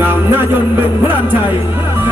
งามหน้ายนต์เป็นพระรามชัย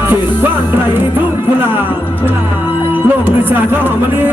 เขตกว้านไกลทุ่งกุลาโลกคือชาข้าวหอมมะลิ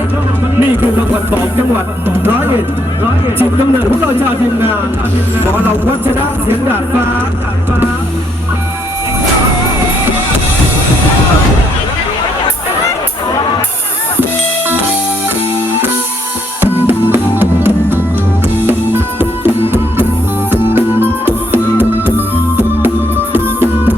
นี่คือจังหวัดของจังหวัดร้อยเอ็ดจิตกำเนิดพวกเราชาวทีมงานขอเราวัชระเสียงดาดฟ้า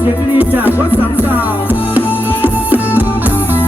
เสียงดีจากวัดสามดาว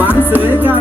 บางเสยการ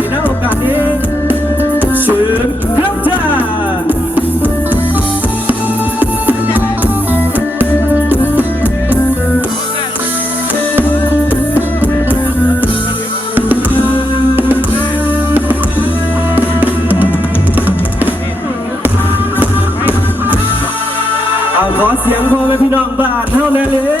ขอเสียงพ่อแม่พี่น้องบ้านเท่านั้นเลย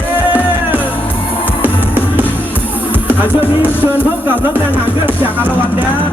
เอาช่วงนี้เชิญพบกับนักแสดงหางเครื่องจากอารวันแดน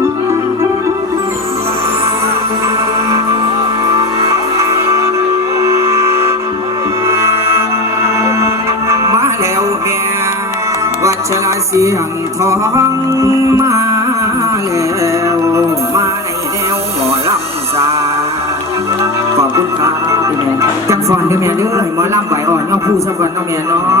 ลำไหวอ่อนเนาผู้สักวันเนาะแม่เนาะ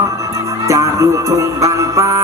จากลูกทุ่งบางป่า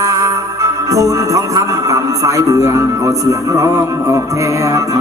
พูนทองคำกำสายเดืองเอาเสียงร้องออกแทบพ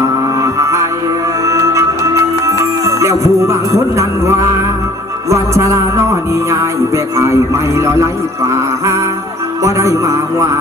ายแล้วผู้บางคนนั้นว่าวัชรานอนี่ยายแบกไอไม่ละไหลป่าบ่ได้มาหวา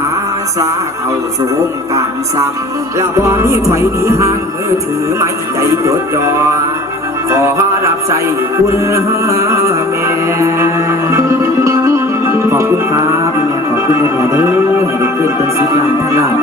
สาเข้าสวงการซ้ำแล้วบ่มีถอยหนีห่างมือถือไม้ใจจดจ่อขอ ใส่คุณแม่ขอบคุณครับแม่ขอบคุณแม่เด้อให้ได้ขึ้นเป็นสิบล้านพันล้าน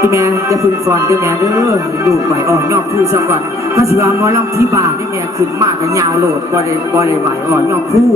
พี่แม่จะพึ่งฟอนเด้อแม่เด้อให้ลูไปอ่อนอกคู่สักวันก็สิว่าหมอลำที่บ้านนี่แม่ขึ้นมากกันยาวโหลดบ่ได้บ่ได้ไหวอ่อนอกคู่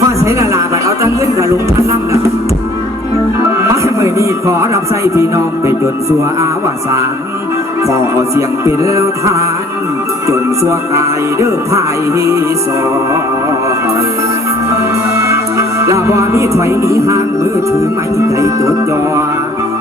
ฟ้าใช้ละลาบัดเอาตั้งเงินกับลุงทั้งลำน่ะมาเมื่อนี้ขอรับใส่พี่น้องไปจนสัวอาวสานขอเสียงเป็นแล้วทาน สัวกายเด้อพายซอยลาบอมีถอยหนีห่างมือถือไม้ใจจดจอ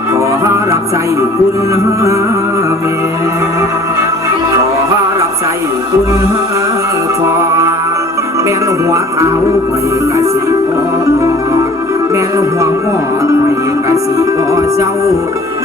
ขอรับใส่คุณแม่ขอรับใส่คุณพ่อแม่นหัวขาวไปกะสิพอแม่นหัวงอไปกะสิพอเจ้า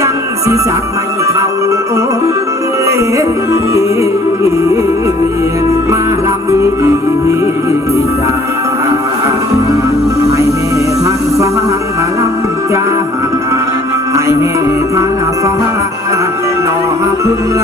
ยังสิสักไม่เท่า มาลำอีจ้าให้แม่ทานฟ้ามาลำจ้าให้แม่ทานฟ้าหนอคุณล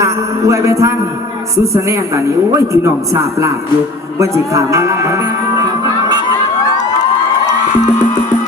ละอวยไปทางสุสแนนตอนนี้ โอ้ย พี่น้องทราบลาบอยู่ว่าจิขามาลำบ่แม่น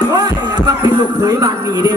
โอ้ยมาเป็นลูกเขยบ้านนี้เด้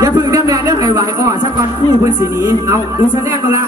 อย่าพึ่งเด้อแม่เด้อไอ้ไหวอ้อสักวันคู่เพิ่อนสิหนีเอาดูแสดงมาละ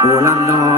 โอ้ลำน้อน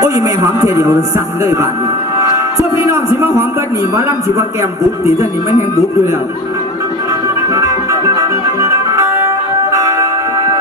โอ้ยแม่หอมเทียเดียวสั่งเลยบาดนี้ส่วนพี่น้องสิมาหอมเบิดนี่หมาล่ำสิว่าแก้มบุบตีท่านนี่มันแห้งบุบอยู่แล้ว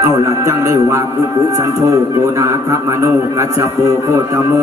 เอาละจังได้ว่ากุกุสันโธโกนาคมโนกัจโปโคตโม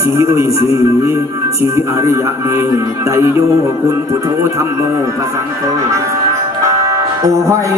ชีอุยสีชีอริยะเมไตโยคุณพุทโธธรรมโมพระสังโฆโอ้ย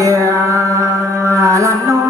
ละนอน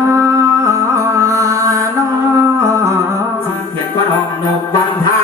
ห็นก้อนหอมนกบันท่า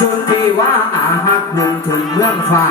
ชุนที่ว่าอาหักหนุ่มถึงเมืองฟ้า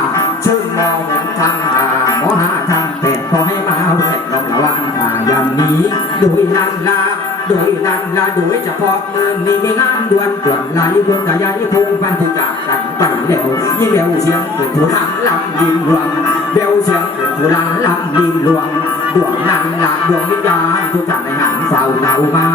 ชื่นมองเห็นทางหาโมหะทางเป็ดขอให้มาเวทลองระวังหายามนี้โดยนันลาโดยนันลาโดยเฉพาะเมืองนี้มีงานด่วนตรวจลายเพื่อนกายาที่พงพันธิจากันไปแล้วยิ่งแล้วเสียงเป็นผู้ทางลำดินหลวงเบลเสียงเป็นผู้ลังลำดินหลวงดวงนันละดวงวิญญาณทุกท่านในหันเฝ้าเนามา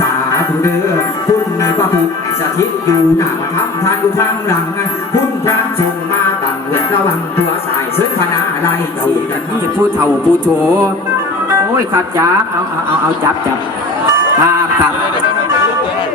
สาธุเด้อ สถิตอยู่หน้าประทับทานอยู่ทางหลังคุณพระทรงมาบังเวทระวังตัวสายเสื้อคณะอะไรเจ้ากันนี่ผู้เฒ่าผู้โถโอ้ยครับจับเอาเอาเอาเอาจับจับครับครับ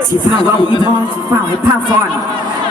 สีฟ้าเว่าอีพ่อสีฟ้าให้ผ้าฟอน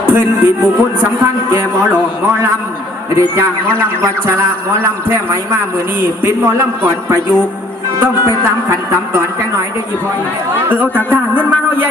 เพิ่นบิดบุคคลสำคัญแก่หมอหลอกหมอลำเดจางหมอลำวัชระหมอลำแท้ไหมมาเมื่อนี้เป็นหมอลำก่อนประยุกต์ต้องไปตามขันตามตอนจังหน่อยได้ออีพ่อเออเอาตาตาเงินมาเนาะเยั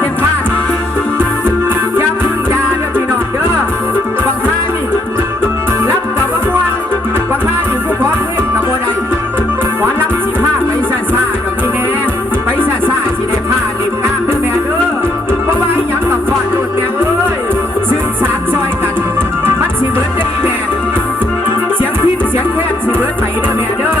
เนี่ยเด้อ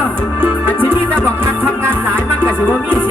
อาชีพนี้แม่บอกการทำงานหลายมันก็สิว่ามีเสี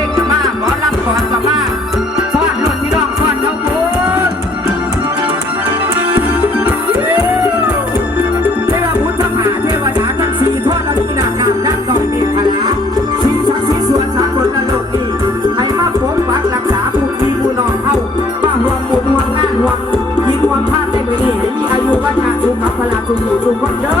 วงยิงวงภาคได้ไม่ดีมีอายุวัฒนสุขพลาสุขสุขวัดเด้อ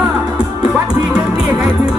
วัดที่หนึ่งนี่ไงถือ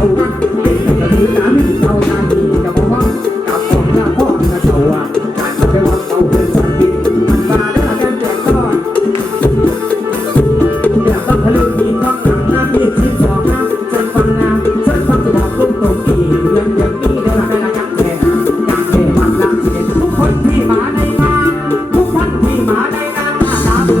ง